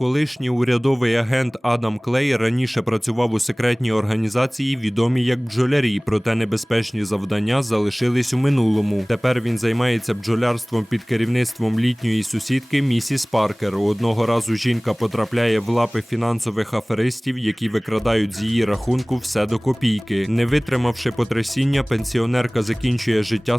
Колишній урядовий агент Адам Клей раніше працював у секретній організації, відомій як бджолярі, проте небезпечні завдання залишились у минулому. Тепер він займається бджолярством під керівництвом літньої сусідки місіс Паркер. Одного разу жінка потрапляє в лапи фінансових аферистів, які викрадають з її рахунку все до копійки. Не витримавши потрясіння, пенсіонерка закінчує життя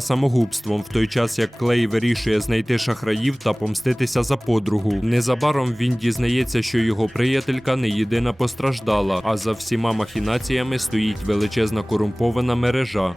самогубством, в той час як Клей вирішує знайти шахраїв та помститися за подругу. Незабаром він дізнається, що його приятелька не єдина постраждала, а за всіма махінаціями стоїть величезна корумпована мережа.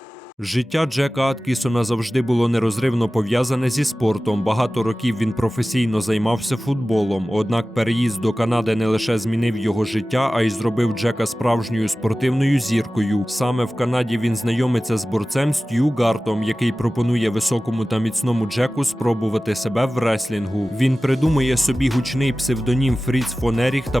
Життя Джека Аткісона завжди було нерозривно пов'язане зі спортом. Багато років він професійно займався футболом. Однак переїзд до Канади не лише змінив його життя, а й зробив Джека справжньою спортивною зіркою. Саме в Канаді він знайомиться з борцем Стью Гартом, який пропонує високому та міцному Джеку спробувати себе в реслінгу. Він придумує собі гучний псевдонім Фріц фон Еріх та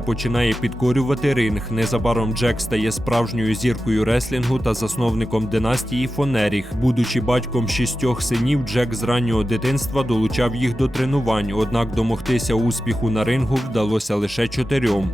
починає підкорювати ринг. Незабаром Джек стає справжньою зіркою реслінгу та засновником династії фон Еріх. Будучи батьком шістьох синів, Джек з раннього дитинства долучав їх до тренувань, однак домогтися успіху на рингу вдалося лише чотирьом.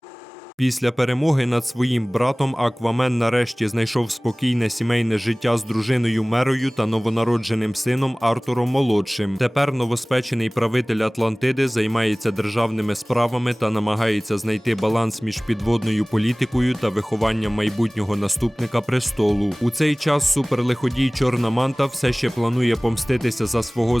Після перемоги над своїм братом Аквамен нарешті знайшов спокійне сімейне життя з дружиною Мерою та новонародженим сином Артуром Молодшим. Тепер новоспечений правитель Атлантиди займається державними справами та намагається знайти баланс між підводною політикою та вихованням майбутнього наступника престолу. У цей час суперлиходій Чорна Манта все ще планує помститися за свого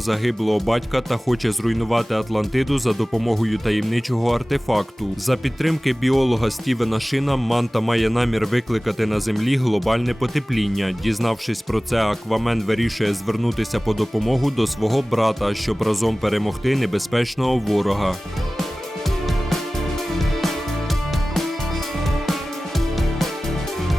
загиблого батька та хоче зруйнувати Атлантиду за допомогою таємничого артефакту. За підтримки біолога Стівена Шина Манта має намір викликати на землі глобальне потепління. Дізнавшись про це, Аквамен вирішує звернутися по допомогу до свого брата, щоб разом перемогти небезпечного ворога.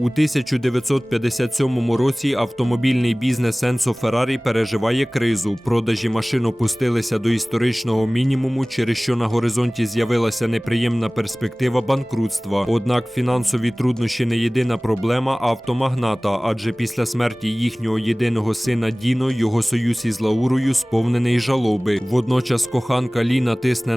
У 1957 році автомобільний бізнес Енсо Феррарі переживає кризу. Продажі машин опустилися до історичного мінімуму, через що на горизонті з'явилася неприємна перспектива банкрутства. Однак фінансові труднощі не єдина проблема автомагната, адже після смерті їхнього єдиного сина Діно його союз із Лаурою сповнений жалоби. Водночас коханка Ліна тисне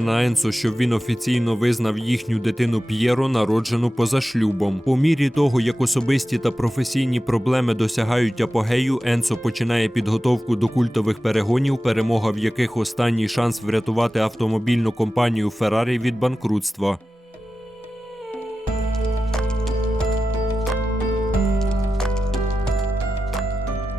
на Енсо, щоб він офіційно визнав їхню дитину П'єро, народжену поза шлюбом. По мірі того, як особисті та професійні проблеми досягають апогею, Енсо починає підготовку до культових перегонів, перемога в яких останній шанс врятувати автомобільну компанію Феррарі від банкрутства.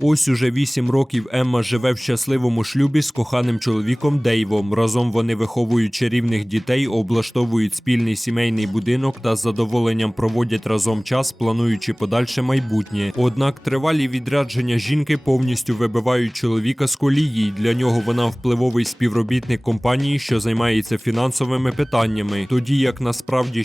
Ось уже вісім років Емма живе в щасливому шлюбі з коханим чоловіком Дейвом. Разом вони виховують чарівних дітей, облаштовують спільний сімейний будинок та з задоволенням проводять разом час, плануючи подальше майбутнє. Однак тривалі відрядження жінки повністю вибивають чоловіка з колії. Для нього вона впливовий співробітник компанії, що займається фінансовими питаннями. Тоді як насправді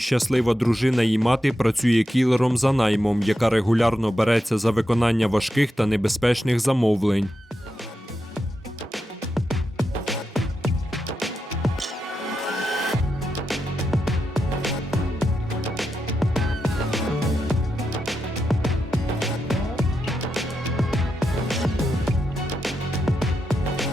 щаслива дружина і мати працює кілером за наймом, яка регулярно береться за виконання важких та небезпечних замовлень.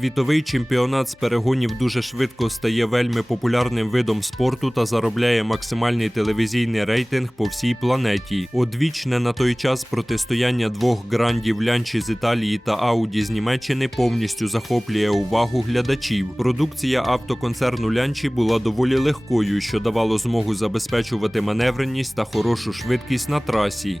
Світовий чемпіонат з перегонів дуже швидко стає вельми популярним видом спорту та заробляє максимальний телевізійний рейтинг по всій планеті. Одвічне на той час протистояння двох грандів Лянчі з Італії та Ауді з Німеччини повністю захоплює увагу глядачів. Продукція автоконцерну Лянчі була доволі легкою, що давало змогу забезпечувати маневреність та хорошу швидкість на трасі.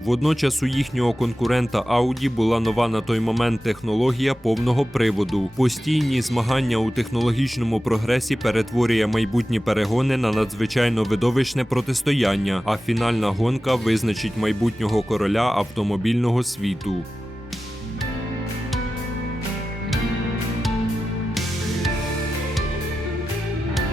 Водночас у їхнього конкурента Audi була нова на той момент технологія повного приводу. Постійні змагання у технологічному прогресі перетворює майбутні перегони на надзвичайно видовищне протистояння, а фінальна гонка визначить майбутнього короля автомобільного світу.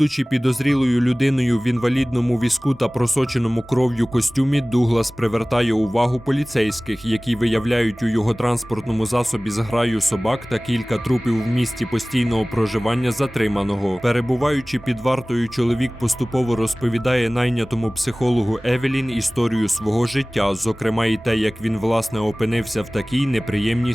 Будучи підозрілою людиною в інвалідному візку та просоченому кров'ю костюмі, Дуглас привертає увагу поліцейських, які виявляють у його транспортному засобі зграю собак та кілька трупів в місті постійного проживання затриманого. Перебуваючи під вартою, чоловік поступово розповідає найнятому психологу Евелін історію свого життя, зокрема і те, як він власне опинився в такій неприємній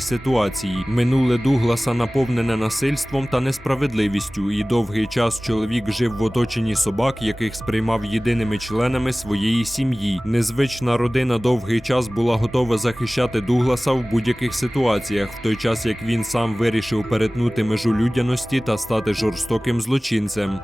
ситуації. Минуле Дугласа наповнене насильством та несправедливістю, і довгий час чоловік жив в оточенні собак, яких сприймав єдиними членами своєї сім'ї. Незвична родина довгий час була готова захищати Дугласа в будь-яких ситуаціях, в той час як він сам вирішив перетнути межу людяності та стати жорстоким злочинцем.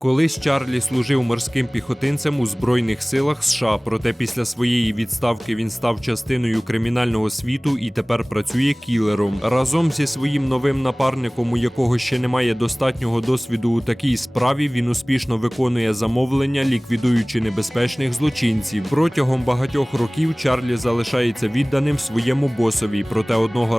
Колись Чарлі служив морським піхотинцем у Збройних силах США, проте після своєї відставки він став частиною кримінального світу і тепер працює кілером. Разом зі своїм новим напарником, у якого ще немає достатнього досвіду у такій справі, він успішно виконує замовлення, ліквідуючи небезпечних злочинців. Протягом багатьох років Чарлі залишається відданим своєму босові, проте одного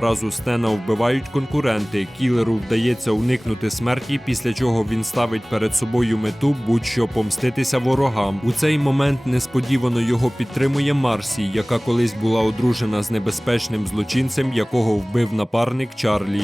разу Стена вбивають конкуренти. Кілеру вдається уникнути смерті, після чого він ставить перед собою мету будь-що помститися ворогам. У цей момент несподівано його підтримує Марсі, яка колись була одружена з небезпечним злочинцем, якого вбив напарник Чарлі.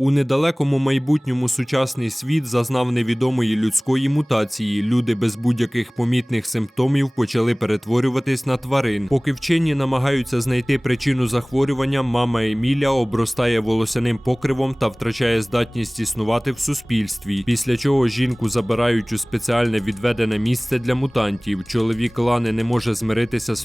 У недалекому майбутньому сучасний світ зазнав невідомої людської мутації. Люди без будь-яких помітних симптомів почали перетворюватись на тварин. Поки вчені намагаються знайти причину захворювання, мама Еміля обростає волосяним покривом та втрачає здатність існувати в суспільстві. Після чого жінку забирають у спеціальне відведене місце для мутантів. Чоловік Лани не може змиритися з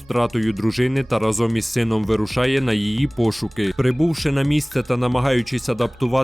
втратою дружини та разом із сином вирушає на її пошуки. Прибувши на місце та намагаючись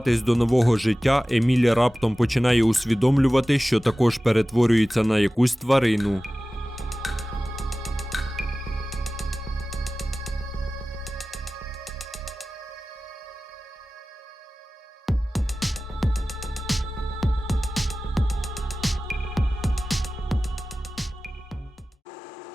адаптуватись до нового життя, Емілі раптом починає усвідомлювати, що також перетворюється на якусь тварину.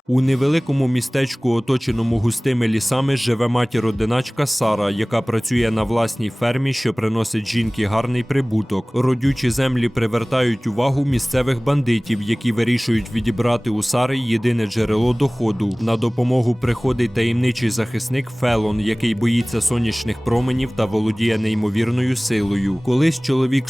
У невеликому містечку, оточеному густими лісами, живе матір-одиначка Сара, яка працює на власній фермі, що приносить жінки гарний прибуток. Родючі землі привертають увагу місцевих бандитів, які вирішують відібрати у Сари єдине джерело доходу. На допомогу приходить таємничий захисник Фелон, який боїться сонячних променів та володіє неймовірною силою. Колись чоловік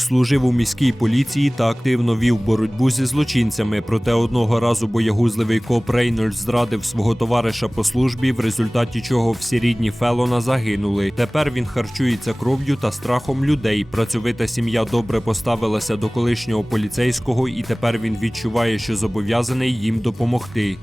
служив у міській поліції та активно вів боротьбу зі злочинцями, проте одного разу боягузливий коп Рейнольдс зрадив свого товариша по службі, в результаті чого всі рідні Фелона загинули. Тепер він харчується кров'ю та страхом людей. Працьовита сім'я добре поставилася до колишнього поліцейського, і тепер він відчуває, що зобов'язаний їм допомогти.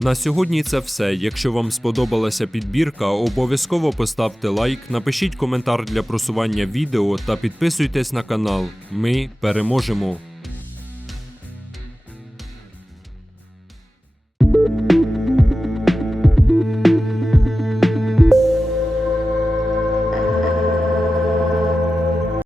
На сьогодні це все. Якщо вам сподобалася підбірка, обов'язково поставте лайк, напишіть коментар для просування відео та підписуйтесь на канал. Ми переможемо!